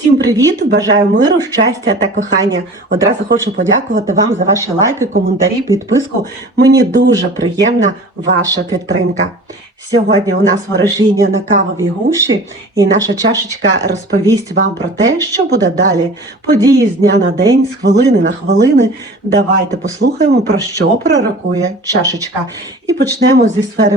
Всім привіт! Бажаю миру, щастя та кохання. Одразу хочу подякувати вам за ваші лайки, коментарі, підписку. Мені дуже приємна ваша підтримка. Сьогодні у нас ворожіння на кавовій гуші, і наша чашечка розповість вам про те, що буде далі. Події з дня на день, з хвилини на хвилини. Давайте послухаємо, про що пророкує чашечка. І почнемо зі сфери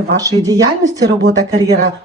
вашої діяльності, робота, кар'єра.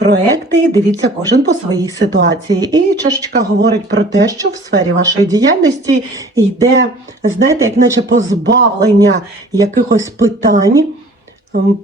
Проекти дивіться кожен по своїй ситуації. І чашечка говорить про те, що в сфері вашої діяльності йде, знаєте, як наче позбавлення якихось питань. ем,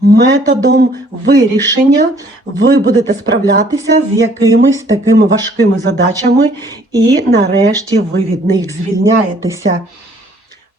Методом вирішення ви будете справлятися з якимись такими важкими задачами, і нарешті ви від них звільняєтеся.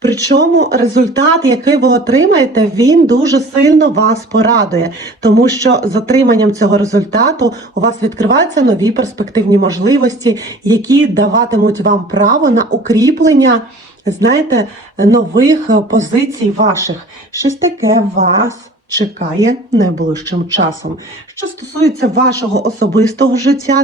Причому результат, який ви отримаєте, він дуже сильно вас порадує, тому що з отриманням цього результату у вас відкриваються нові перспективні можливості, які даватимуть вам право на укріплення, знаєте, нових позицій ваших. Щось таке вас. Чекає найближчим часом. Що стосується вашого особистого життя,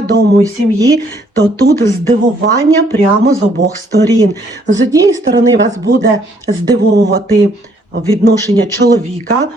дому і сім'ї, то тут здивування прямо з обох сторін. З однієї сторони, вас буде здивовувати відношення чоловіка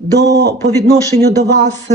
до, по відношенню до вас.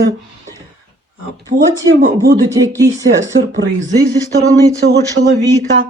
Потім будуть якісь сюрпризи зі сторони цього чоловіка.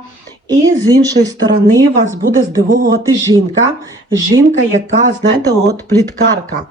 І з іншої сторони вас буде здивовувати жінка. Жінка, яка, знаєте, от пліткарка.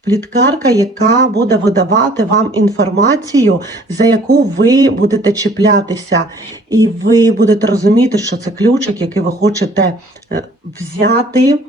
Пліткарка, яка буде видавати вам інформацію, за яку ви будете чіплятися, і ви будете розуміти, що це ключик, який ви хочете е, взяти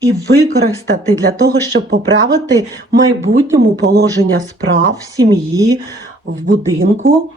і використати для того, щоб поправити майбутньому положення справ в сім'ї, в будинку.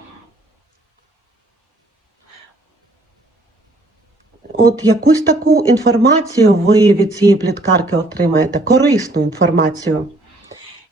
От якусь таку інформацію ви від цієї пліткарки отримаєте, корисну інформацію.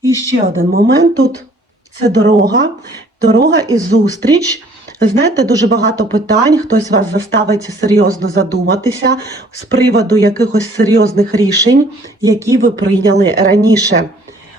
І ще один момент тут це дорога. Дорога і зустріч. Знаєте, дуже багато питань. Хтось вас заставить серйозно задуматися з приводу якихось серйозних рішень, які ви прийняли раніше.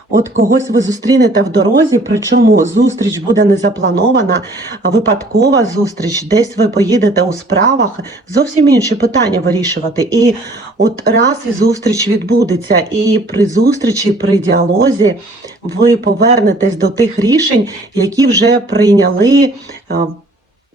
От когось ви зустрінете в дорозі, причому зустріч буде не запланована, випадкова зустріч, десь ви поїдете у справах, зовсім інші питання вирішувати. І от раз і зустріч відбудеться, і при зустрічі, при діалозі ви повернетесь до тих рішень, які вже прийняли.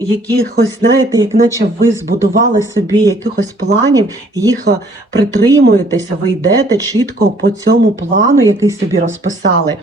Якихось, знаєте, як наче ви збудували собі якихось планів, їх е, притримуєтеся, ви йдете чітко по цьому плану, який собі розписали.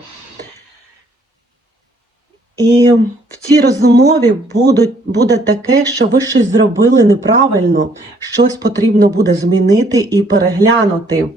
І в цій розмові будуть, буде таке, що ви щось зробили неправильно, щось потрібно буде змінити і переглянути.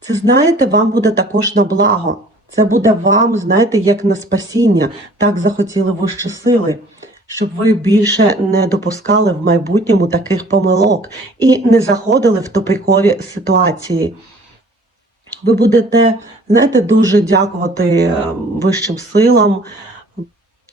Це, знаєте, вам буде також на благо. Це буде вам, знаєте, як на спасіння. Так захотіли вищі сили, щоб ви більше не допускали в майбутньому таких помилок і не заходили в тупикові ситуації. Ви будете, знаєте, дуже дякувати е, вищим силам,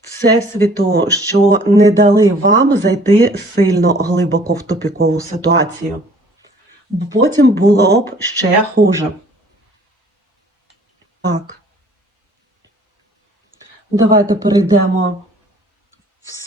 Всесвіту, що не дали вам зайти сильно глибоко в тупікову ситуацію. Бо потім було б ще хуже. Так. Давайте перейдемо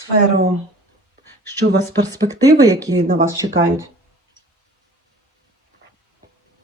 сферу, що у вас перспективи, які на вас чекають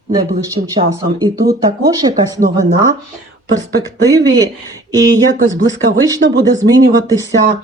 найближчим часом. І тут також якась новина в перспективі, і якось блискавично буде змінюватися,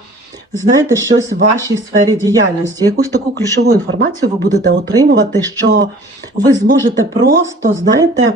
знаєте, щось в вашій сфері діяльності. Якусь таку ключову інформацію ви будете отримувати, що ви зможете просто, знаєте,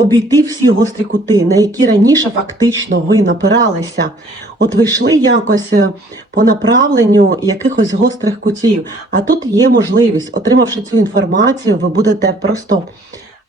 обійти всі гострі кути, на які раніше фактично ви напиралися. От ви йшли якось е, по направленню якихось гострих кутів. А тут є можливість, отримавши цю інформацію, ви будете просто,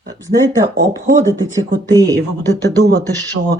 е, знаєте, обходити ці кути, і ви будете думати, що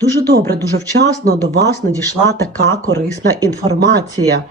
дуже добре, дуже вчасно до вас надійшла така корисна інформація.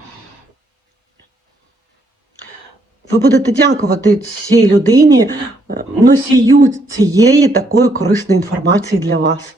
Ви будете дякувати цій людині, е, носію цієї такої корисної інформації для вас.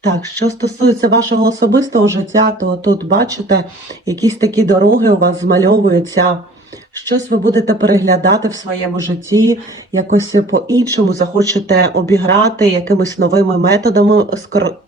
Так, що стосується вашого особистого життя, то тут бачите, якісь такі дороги у вас змальовуються. Щось ви будете переглядати в своєму житті, якось по-іншому захочете обіграти якимись новими методами, скор...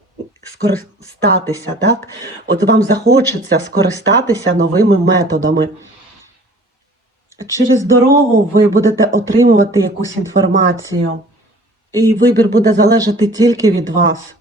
скористатися, так? От вам захочеться скористатися новими методами. Через дорогу ви будете отримувати якусь інформацію, і вибір буде залежати тільки від вас.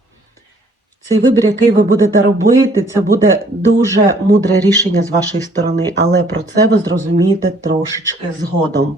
Цей вибір, який ви будете робити, це буде дуже мудре рішення з вашої сторони, але про це ви зрозумієте трошечки згодом.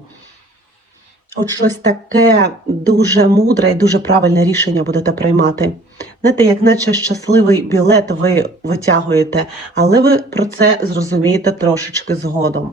От щось таке дуже мудре і дуже правильне рішення будете приймати. Знаєте, як наче щасливий білет ви витягуєте, але ви про це зрозумієте трошечки згодом.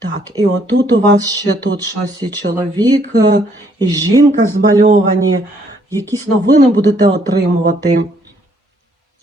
Так, і отут у вас ще тут щось і чоловік, е, і жінка змальовані. Якісь новини будете отримувати.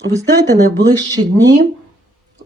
Ви знаєте, найближчі дні,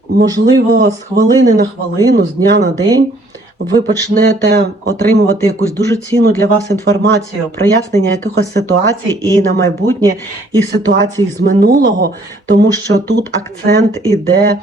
можливо, з хвилини на хвилину, з дня на день, ви почнете отримувати якусь дуже цінну для вас інформацію, прояснення якихось ситуацій і на майбутнє, і ситуацій з минулого, тому що тут акцент іде,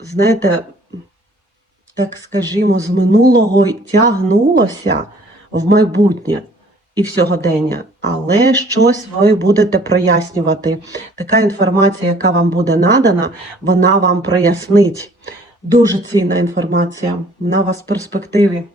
знаєте, так скажімо, з минулого тягнулося в майбутнє і в сьогодення, але щось ви будете прояснювати. Така інформація, яка вам буде надана, вона вам прояснить. Дуже цінна інформація на вас в перспективі.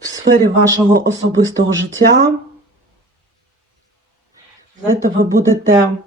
В сфері вашого особистого життя, знаєте, ви будете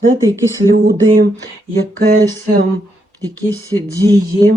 знаєте, якісь люди, якесь, ем, якісь дії,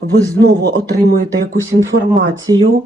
ви знову отримуєте якусь інформацію.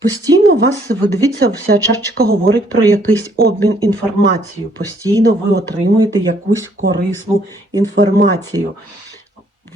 Постійно вас, ви дивіться, вся чашечка говорить про якийсь обмін інформацією. Постійно ви отримуєте якусь корисну інформацію.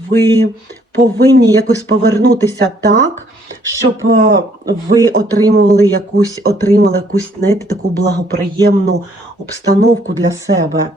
Ви повинні якось повернутися так, щоб е, ви отримували якусь, отримали якусь, знаєте, таку благоприємну обстановку для себе.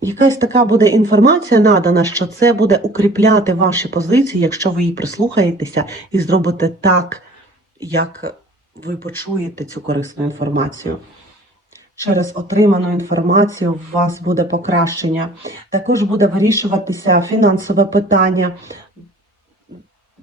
Якась така буде інформація надана, що це буде укріпляти ваші позиції, якщо ви її прислухаєтеся і зробите так, як ви почуєте цю корисну інформацію. Через отриману інформацію у вас буде покращення. Також буде вирішуватися фінансове питання.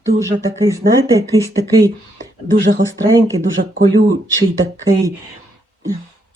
Дуже такий, знаєте, якийсь такий дуже гостренький, дуже колючий такий.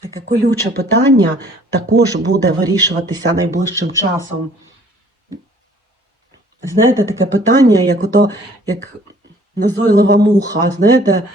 Таке колюче питання також буде вирішуватися найближчим часом. Знаєте, таке питання, як ото, як назойлива муха, знаєте,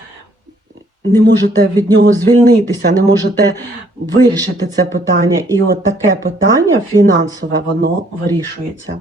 не можете від нього звільнитися, не можете вирішити це питання. І от таке питання фінансове, воно вирішується.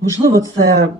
Можливо, це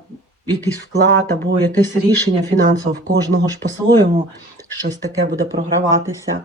якийсь вклад або якесь рішення фінансове в кожного ж по-своєму, щось таке буде програватися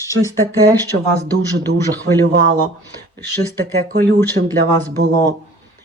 щось таке, що вас дуже-дуже хвилювало, щось таке колючим для вас було.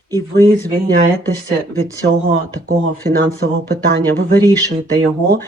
І ви звільняєтеся від цього такого фінансового питання. Ви вирішуєте його,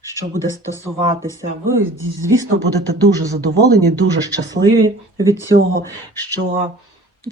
що буде стосуватися. Ви, звісно, будете дуже задоволені, дуже щасливі від цього. що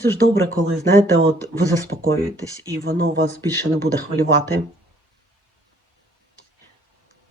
Це ж добре, коли, знаєте, от ви заспокоюєтесь і воно вас більше не буде хвилювати.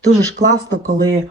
Дуже ж класно, коли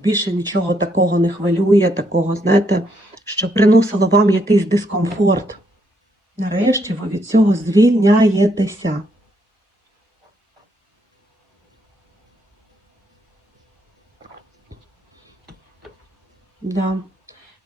більше нічого такого не хвилює, такого, знаєте, що приносило вам якийсь дискомфорт. Нарешті ви від цього звільняєтеся. Да.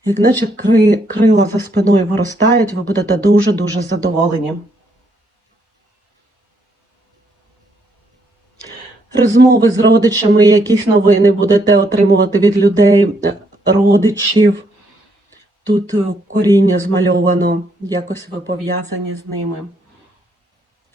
Як наче кри, крила за спиною виростають, ви будете дуже-дуже задоволені. Розмови з родичами, якісь новини будете отримувати від людей, родичів. Тут е, коріння змальовано, якось ви пов'язані з ними.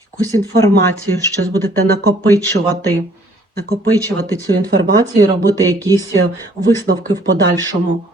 Якусь інформацію, щось будете накопичувати, накопичувати цю інформацію, робити якісь е, висновки в подальшому.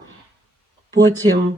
Потім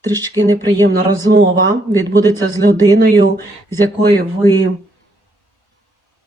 трішки неприємна розмова відбудеться з людиною, з якою ви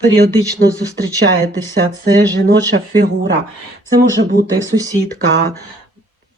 періодично зустрічаєтеся, це жіноча фігура. Це може бути сусідка,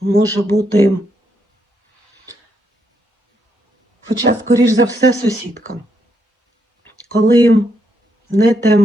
може бути, хоча, скоріш за все, сусідка. Коли, знаєте,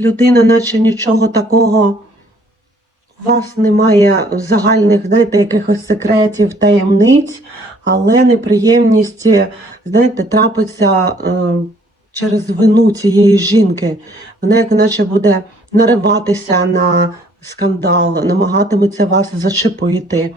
людина, наче нічого такого, у вас немає загальних, знаєте, якихось секретів, таємниць, але неприємність, знаєте, трапиться. Е, через вину цієї жінки. Вона як наче буде нариватися на скандал, намагатиметься вас зачепити.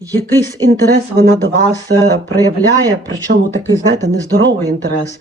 Якийсь інтерес вона до вас е, проявляє, причому такий, знаєте, нездоровий інтерес.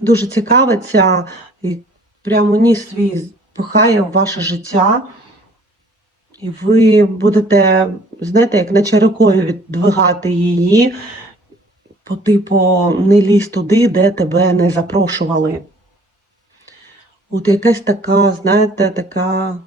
Дуже цікавиться і прямо ніс свій пихає в ваше життя. І ви будете, знаєте, як наче рукою віддвигати її, по типу не лізь туди, де тебе не запрошували. От якась така, знаєте, така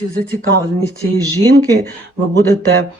зацікавленість цієї жінки, ви будете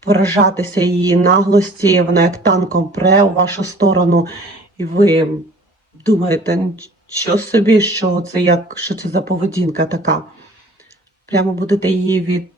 поражатися її наглості, вона як танком пре у вашу сторону, і ви думаєте, що собі, що це як, що це за поведінка така. Прямо будете її від,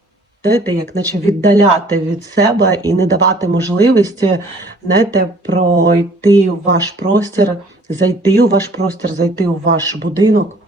знаєте, як наче віддаляти від себе і не давати можливості, знаєте, пройти в ваш простір, зайти у ваш простір, зайти у ваш будинок.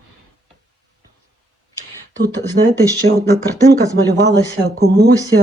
Тут, знаєте, ще одна картинка змалювалася комусь,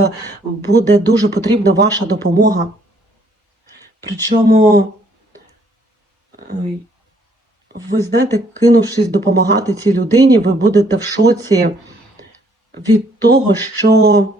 буде дуже потрібна ваша допомога. Причому, ви знаєте, кинувшись допомагати цій людині, ви будете в шоці від того, що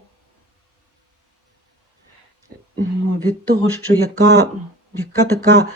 ну, від того, що яка, яка така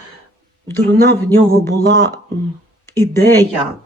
дурна в нього була ідея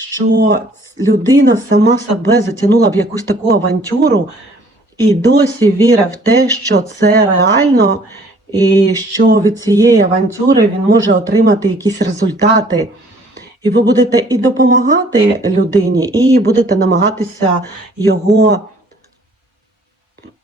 що людина сама себе затягнула в якусь таку авантюру і досі вірить в те, що це реально, і що від цієї авантюри він може отримати якісь результати. І ви будете і допомагати людині, і будете намагатися його,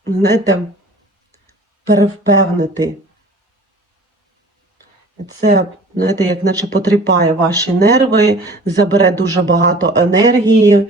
знаєте, перевпевнити. Це, знаєте, як наче потріпає ваші нерви, забере дуже багато енергії.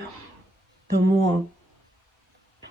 Тому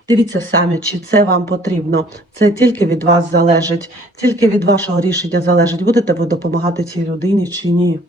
дивіться самі, чи це вам потрібно. Це тільки від вас залежить, тільки від вашого рішення залежить, будете ви допомагати цій людині чи ні.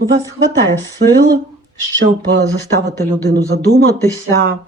У вас вистачає сил, щоб е, заставити людину задуматися,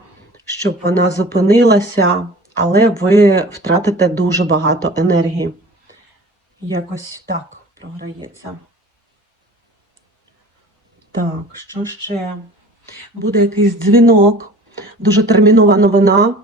щоб вона зупинилася, але ви втратите дуже багато енергії. Якось так програється. Так, що ще? Буде якийсь дзвінок, дуже термінова новина.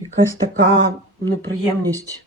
Якась така неприємність.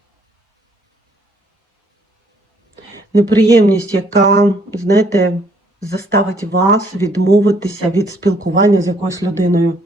Неприємність, яка, знаєте, заставить вас відмовитися від спілкування з якоюсь людиною.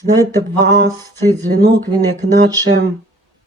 Знаєте, вас цей дзвінок, він як наче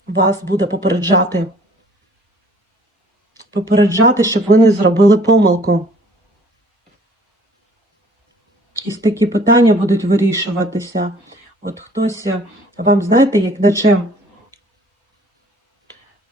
вас буде попереджати. Попереджати, щоб ви не зробили помилку. Якісь такі питання будуть вирішуватися. От хтось е, вам, знаєте, як наче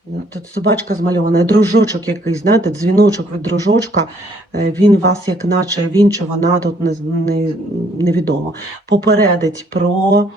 Тут собачка змальована, дружочок якийсь, знаєте, дзвіночок від дружочка, е, він вас, як наче він чи вона тут не, не, невідомо. Попередить про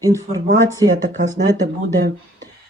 інформація така, знаєте, буде,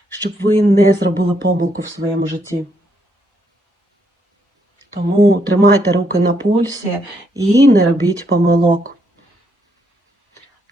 щоб ви не зробили помилку в своєму житті. Тому тримайте руки на пульсі і не робіть помилок.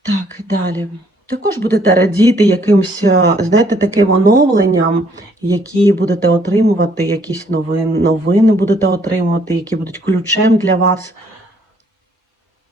Так, далі. Також будете радіти якимсь, е, знаєте, таким оновленням, які будете отримувати, якісь новини, новини будете отримувати, які будуть ключем для вас.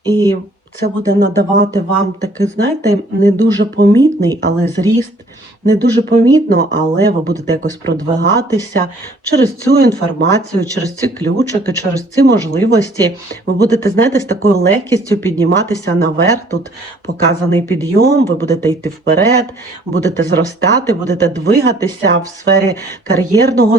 І це буде надавати вам такий, знаєте, не дуже помітний, але зріст, не дуже помітно, але ви будете якось продвигатися через цю інформацію, через ці ключики, через ці можливості. Ви будете, знаєте, з такою легкістю підніматися наверх. Тут показаний підйом, ви будете йти вперед, будете зростати, будете двигатися в сфері кар'єрного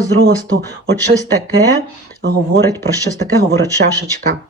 зросту. От щось таке говорить про щось таке, говорить чашечка.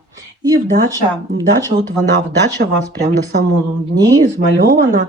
І вдача, вдача, от вона, вдача у вас прямо на самому дні змальована,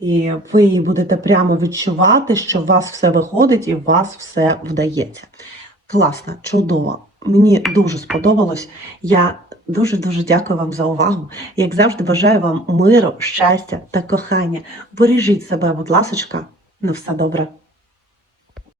і ви її будете прямо відчувати, що у вас все виходить і у вас все вдається. Класно, чудово. Мені дуже сподобалось. Я дуже-дуже дякую вам за увагу. Як завжди, бажаю вам миру, щастя та кохання. Бережіть себе, будь ласочка, на все добре.